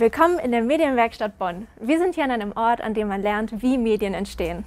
Willkommen in der Medienwerkstatt Bonn. Wir sind hier an einem Ort, an dem man lernt, wie Medien entstehen.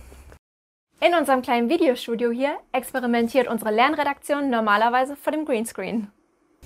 In unserem kleinen Videostudio hier experimentiert unsere Lernredaktion normalerweise vor dem Greenscreen.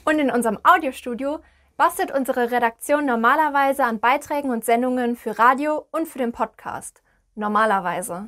Und in unserem Audiostudio bastelt unsere Redaktion normalerweise an Beiträgen und Sendungen für Radio und für den Podcast. Normalerweise.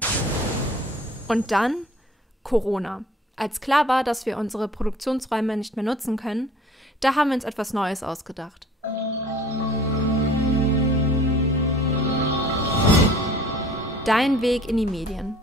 Und dann Corona. Als klar war, dass wir unsere Produktionsräume nicht mehr nutzen können, da haben wir uns etwas Neues ausgedacht. Dein Weg in die Medien.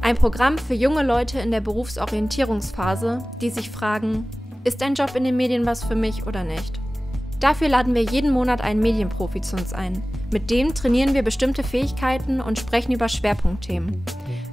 Ein Programm für junge Leute in der Berufsorientierungsphase, die sich fragen, ist ein Job in den Medien was für mich oder nicht? Dafür laden wir jeden Monat einen Medienprofi zu uns ein. Mit dem trainieren wir bestimmte Fähigkeiten und sprechen über Schwerpunktthemen.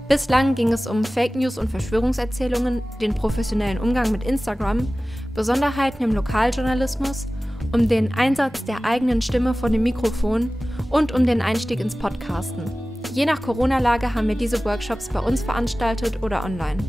Bislang ging es um Fake News und Verschwörungserzählungen, den professionellen Umgang mit Instagram, Besonderheiten im Lokaljournalismus, um den Einsatz der eigenen Stimme vor dem Mikrofon und um den Einstieg ins Podcasten. Je nach Corona-Lage haben wir diese Workshops bei uns veranstaltet oder online.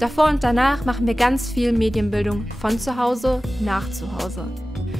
Davor und danach machen wir ganz viel Medienbildung von zu Hause nach zu Hause.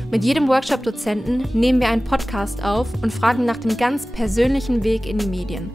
Mit jedem Workshop-Dozenten nehmen wir einen Podcast auf und fragen nach dem ganz persönlichen Weg in die Medien.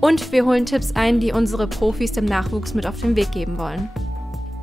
Und wir holen Tipps ein, die unsere Profis dem Nachwuchs mit auf den Weg geben wollen.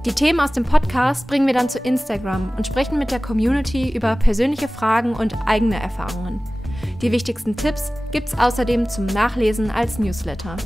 Die Themen aus dem Podcast bringen wir dann zu Instagram und sprechen mit der Community über persönliche Fragen und eigene Erfahrungen. Die wichtigsten Tipps gibt's außerdem zum Nachlesen als Newsletter.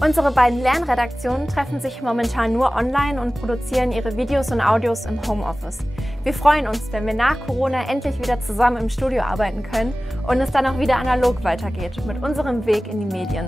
Unsere beiden Lernredaktionen treffen sich momentan nur online und produzieren ihre Videos und Audios im Homeoffice. Wir freuen uns, wenn wir nach Corona endlich wieder zusammen im Studio arbeiten können und es dann auch wieder analog weitergeht mit unserem Weg in die Medien.